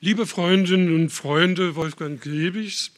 Liebe Freundinnen und Freunde Wolfgang Gebigs,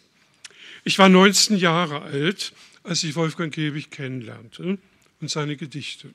ich war 19 Jahre alt, als ich Wolfgang Gebig kennenlernte und seine Gedichte.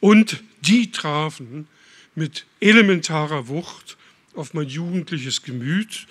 Und die trafen mit elementarer Wucht auf mein jugendliches Gemüt,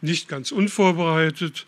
nicht ganz unvorbereitet.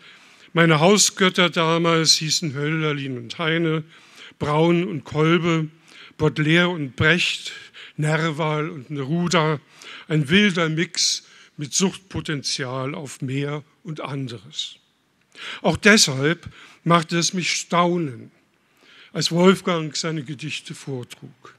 Meine Hausgötter damals hießen Hölderlin und Heine, Braun und Kolbe, Baudelaire und Brecht, Nerval und Neruda, ein wilder Mix mit Suchtpotenzial auf mehr und anderes. Auch deshalb machte es mich staunen, als Wolfgang seine Gedichte vortrug.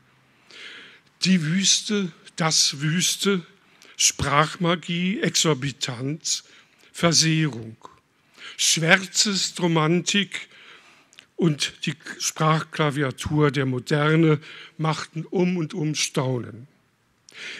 Die Wüste, das Wüste, Sprachmagie, Exorbitanz, Versehrung, Schwärzest Romantik und die Sprachklaviatur der Moderne machten um und um Staunen.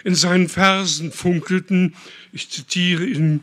In seinen Versen funkelten, ich zitiere ihn,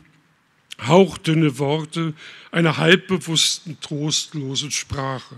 hauchdünne Worte einer halbbewussten, trostlosen Sprache.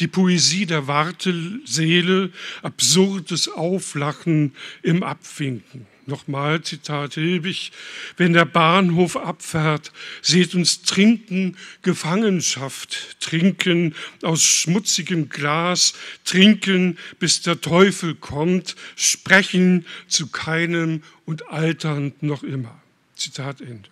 Die Poesie der Warteseele, absurdes Auflachen im Abwinken. Nochmal Zitat Hilbig, wenn der Bahnhof abfährt, seht uns trinken Gefangenschaft, trinken aus schmutzigem Glas, trinken, bis der Teufel kommt, sprechen zu keinem und alternd noch immer. Zitat Ende.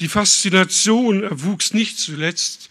Die Faszination erwuchs nicht zuletzt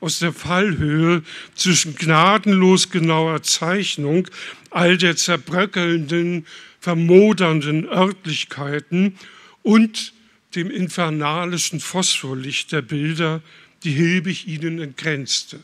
aus der Fallhöhe zwischen gnadenlos genauer Zeichnung all der zerbröckelnden, vermodernden Örtlichkeiten und dem infernalischen Phosphorlicht der Bilder, die Hilbig ihnen entgrenzte.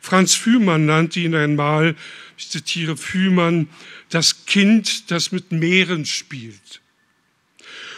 Franz Fühmann nannte ihn einmal, ich zitiere Fühmann, das Kind, das mit Meeren spielt.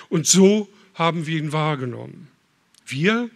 Und so haben wir ihn wahrgenommen. Wir?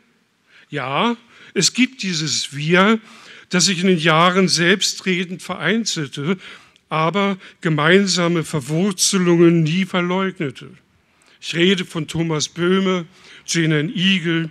Ja, es gibt dieses Wir, das sich in den Jahren selbstredend vereinzelte, aber gemeinsame Verwurzelungen nie verleugnete. Ich rede von Thomas Böhme, Jenen Igel,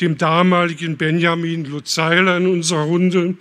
dem damaligen Benjamin Lutz Seiler in unserer Runde,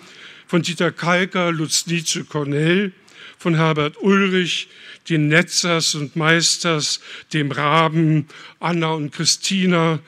von Dieter Kalker, Lutz Nietzsche Cornell, von Herbert Ulrich, den Netzers und Meisters, dem Raben, Anna und Christina,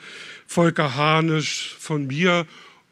Volker Hanisch, von mir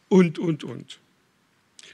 und, und, und.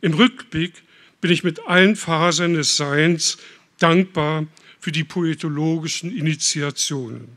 Im Rückblick bin ich mit allen Fasern des Seins dankbar für die poetologischen Initiationen,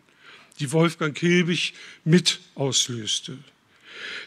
die Wolfgang Hilbig mit auslöste.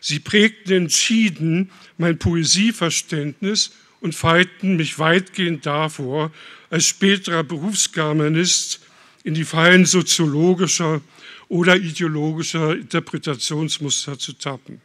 Sie prägten entschieden mein Poesieverständnis und feiten mich weitgehend davor, als späterer Berufsgermanist in die Fallen soziologischer oder ideologischer Interpretationsmuster zu tappen.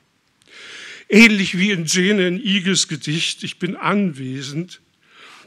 Ähnlich wie in Jane in Igels Gedicht Ich bin anwesend,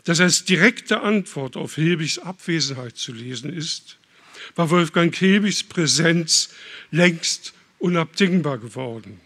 das als direkte Antwort auf Hilbigs Abwesenheit zu lesen ist, war Wolfgang Hilbigs Präsenz längst unabdingbar geworden.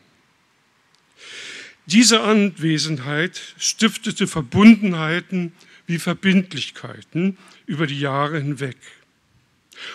Diese Anwesenheit stiftete Verbundenheiten wie Verbindlichkeiten über die Jahre hinweg.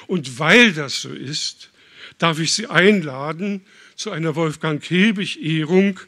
Und weil das so ist, darf ich Sie einladen zu einer Wolfgang Hilbig-Ehrung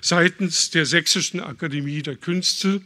seitens der Sächsischen Akademie der Künste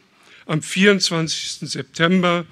am 24. September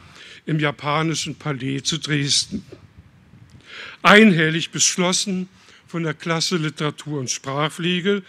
im japanischen Palais zu Dresden. Einhellig beschlossen von der Klasse Literatur und Sprachpflege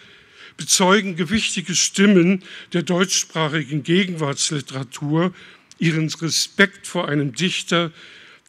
bezeugen gewichtige Stimmen der deutschsprachigen Gegenwartsliteratur ihren Respekt vor einem Dichter,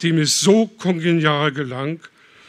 dem es so kongenial gelang,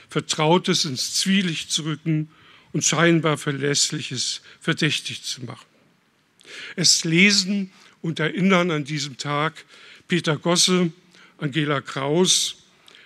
Vertrautes ins Zwielicht zu rücken und scheinbar Verlässliches verdächtig zu machen. Es lesen und erinnern an diesem Tag Peter Gosse, Angela Kraus,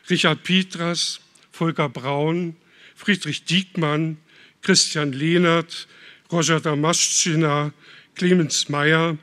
Richard Pietras, Volker Braun, Friedrich Diekmann, Christian Lehnert, Roger Damaschina, Clemens Meyer,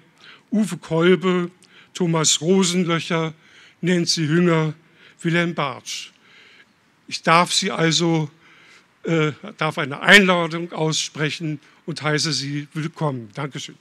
Uwe Kolbe, Thomas Rosenlöcher, Nancy Hünger, Wilhelm Bartsch. Ich darf Sie also äh, darf eine Einladung aussprechen und heiße Sie willkommen. Dankeschön.